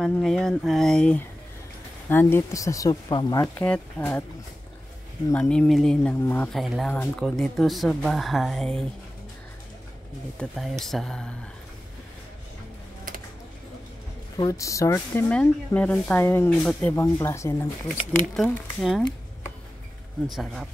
Man ngayon ay nandito sa supermarket at mamimili ng mga kailangan ko dito sa bahay. Dito tayo sa fruit sortiment. Meron tayong iba't ibang klase ng fruits dito. Yan. Ang sarap.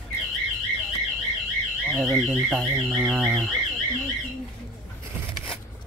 Meron din tayong mga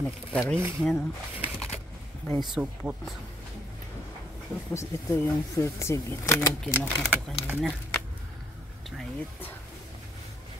nectarine. Yan. Oh. May supot. Tapos ito yung fruit sig. Ito yung kinuha ko kanina. Try it.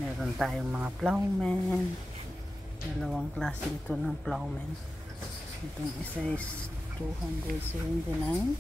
Meron tayong mga plowman. Dalawang klase ito ng plowman. Itong isa is 279.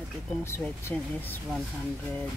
At itong sweatshirts is 100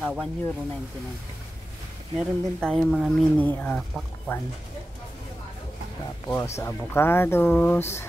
uh, 1 euro 99. Meron din tayong mga mini uh, pakwan. Tapos avocados.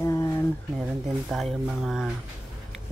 Yan. Meron din tayo mga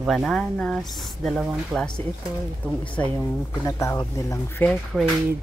bananas. Dalawang klase ito. Itong isa yung tinatawag nilang fair trade.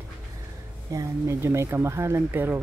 Yan. Medyo may kamahalan pero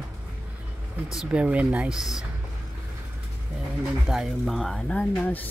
it's very nice. Meron din tayo mga ananas.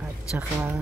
At saka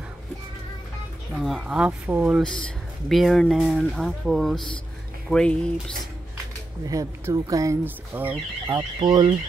mga apples. Birnen apples. Grapes. We have two kinds of apple.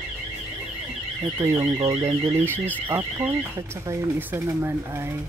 Ito yung Golden Delicious Apple at saka yung isa naman ay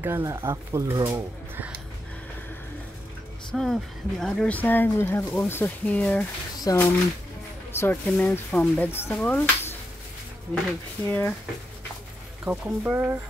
Gala Apple Roll. So, the other side we have also here some assortment from vegetables. We have here cucumber,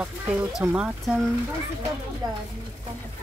cocktail tomato.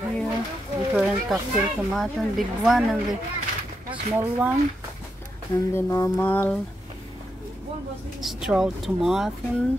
Here, different cocktail tomato, big one and the small one, and the normal straw tomato.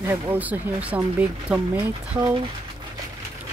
We have also here some big tomato,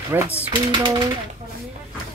red sweeto,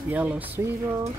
yellow sweeto,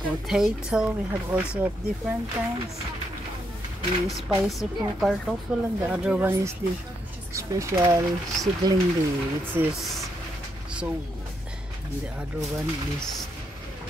potato. We have also different kinds. The spicy kartoffel and the other one is the special seedling which is so good. And the other one is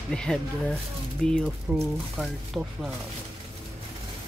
we have the bio pro kartoffel.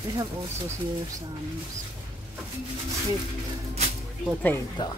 We have also here some sweet potato.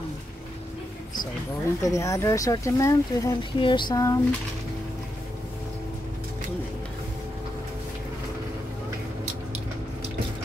So going to the other assortment, we have here some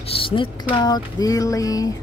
Schnittlauch, dilly,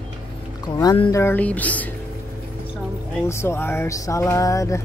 coriander leaves. Some also are salad.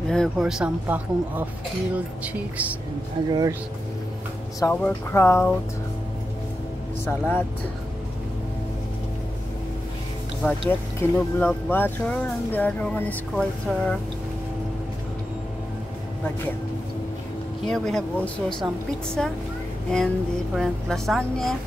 We have for some pakong of killed chicks and others sauerkraut salad, baguette knoblauch butter, and the other one is Kräuter baguette. Here we have also some pizza and different lasagna,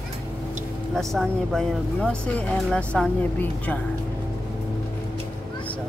lasagna biognosi and lasagna bijan. So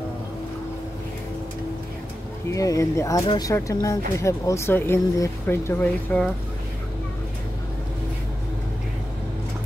here in the other assortment we have also in the refrigerator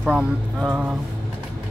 from uh,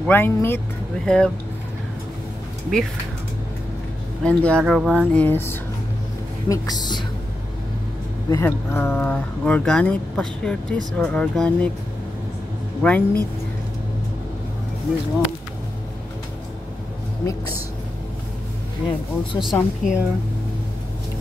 grind meat. We have beef and the other one is mix. We have uh, organic pastures or organic grind meat. This one mix. We have also some here.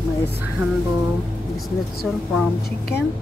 My handle business from chicken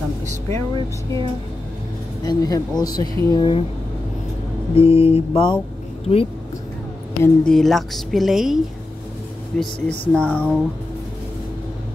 some spare ribs here. And we have also here the bulk rib and the lax fillet which is now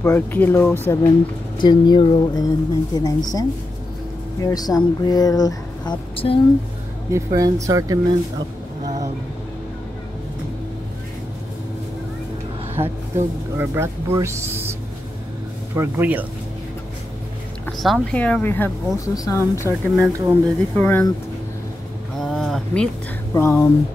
per kilo 17 euro and 99 cents. Here's some grill Hopton different assortment of um, hot dog or bratwurst for grill some here we have also some assortment from the different uh, meat from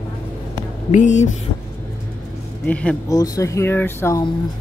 beef. We have also here some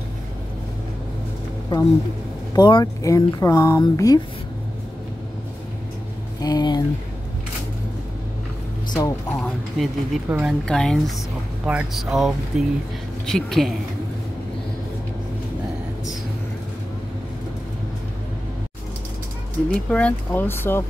from pork and from beef. And so on with the different kinds of parts of the chicken the different also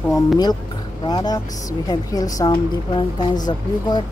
from milk products. We have here some different kinds of yogurt.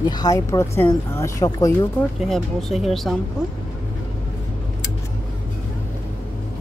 The high protein uh, choco yogurt. We have also here sample.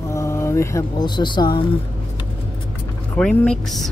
Uh, we have also some cream mix.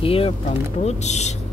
Here from I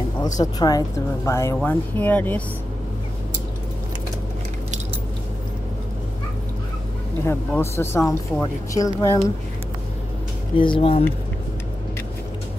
can also try to buy one. Here this we have also some for the children. This one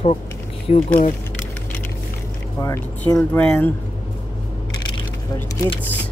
for yogurt for the children for the kids.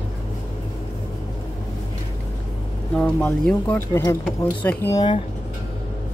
Normal yogurt we have also here.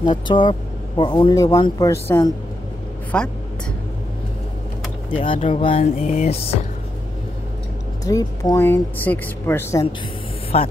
Nature for only 1% fat the other one is 3.6% fat.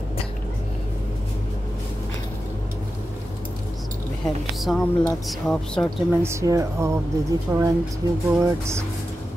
We have some lots of assortments here of the different yogurts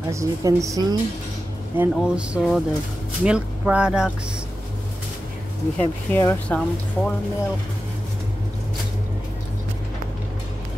as you can see and also the milk products. We have here some whole milk.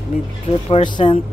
With 3%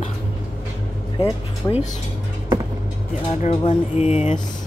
fat free the other one is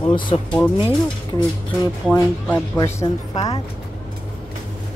also full milk with 3.5% fat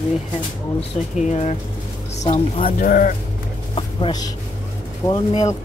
we have also here some other fresh whole milk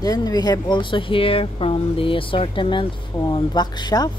Then we have also here from the assortment from Vakshaf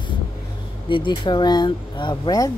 the different uh, bread.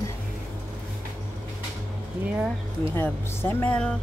Here we have Semmel,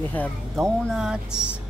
we have donuts,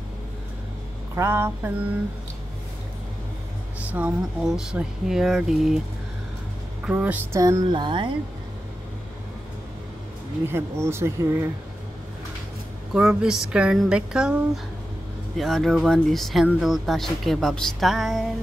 Krapfen, some also here the Krusten Light. We have also here Corbis Kernbeckel. The other one is Handel Tashi Kebab style.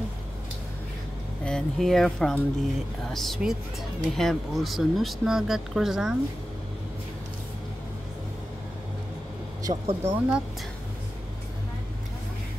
And here from the uh, sweet, we have also Nusnagat Croissant. Choco Donut.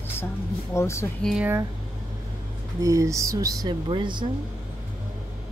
Some also here. The Suse Brizzle.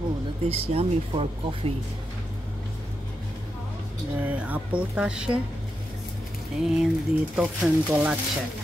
Oh, that is yummy for coffee. The Apple tache And the Tofen Golache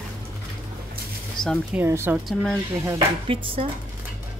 some here assortment we have the pizza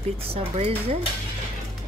pizza brazier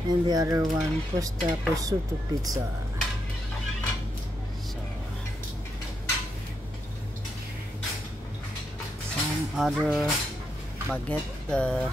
and the other one costa prosciutto pizza. So some other baguette uh,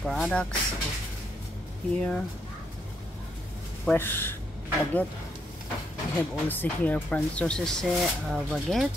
products here. Fresh baguette. We have also here francese uh, baguette.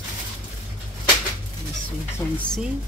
As you can see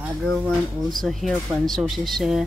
other one also here Franzosische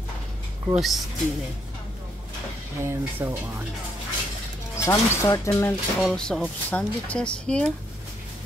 Kruste and so on. Some assortment also of sandwiches here.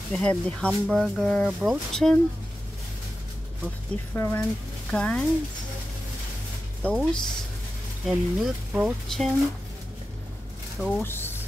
We have the hamburger brötchen of different kinds. Toast and milk brötchen toast.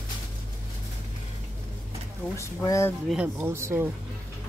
Toast bread. We have also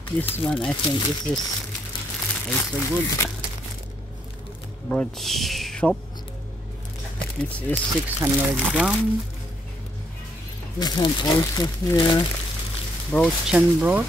this one I think this is it's a good bread shop. It is 600 gram. We have also here brochan broad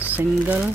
single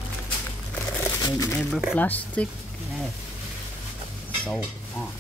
and every plastic. And so on.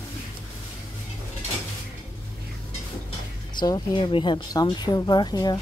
So here we have some sugar here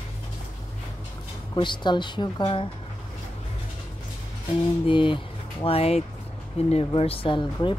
crystal sugar and the white universal grip.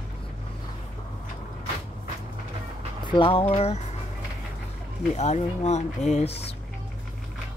Flower. The other one is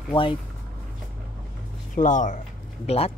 white flower glut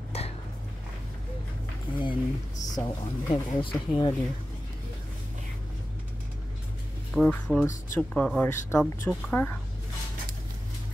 and so on. We have also here the purple sugar or stop sugar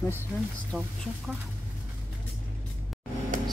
this one stop sugar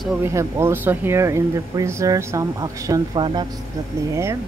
so we have also here in the freezer some action products that they have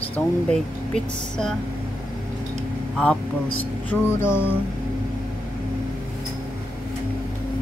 stone baked pizza apple strudel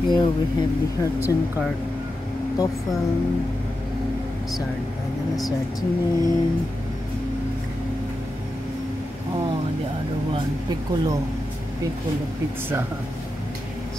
Here we have the Herzen Kartoffel, sard vanilla sardine. Oh, the other one, piccolo, piccolo pizza.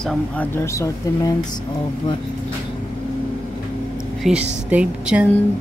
Some other assortments of uh, fish fish stäbchen,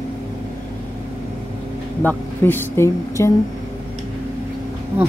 backfish stäbchen. Oh,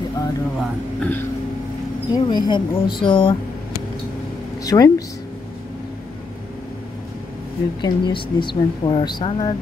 the other one. Here we have also shrimps. You can use this one for our salad.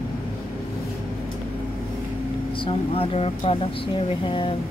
Some other products here we have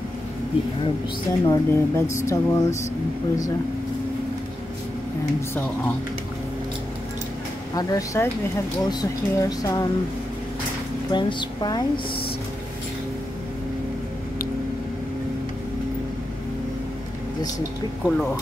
the herbs then or the vegetables in freezer and so on. Other side we have also here some french fries. This is piccolo.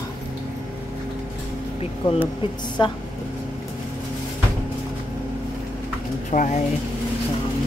Piccolo pizza. And try some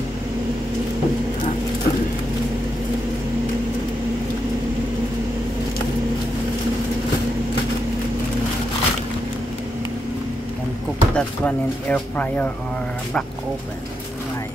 can cook that one in air fryer or back oven right?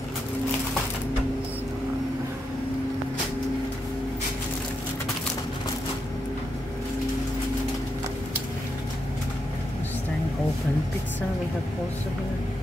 Time open pizza. We have also here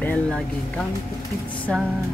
bella gigante pizza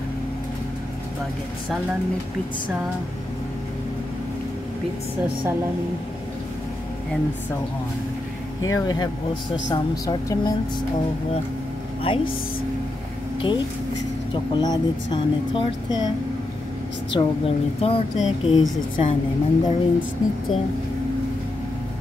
baguette salami pizza pizza salami and so on here we have also some assortments of uh, ice cake cioccolatizane torte strawberry torte quesizane mandarin snitte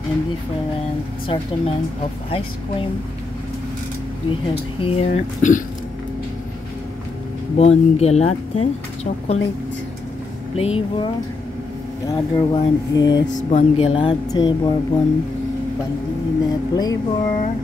and different assortment of ice cream. We have here Bon Gelati chocolate flavor. The other one is Bon Gelati bourbon vanilla flavor.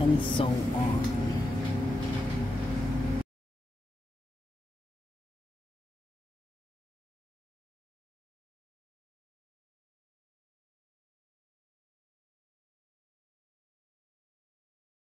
And so on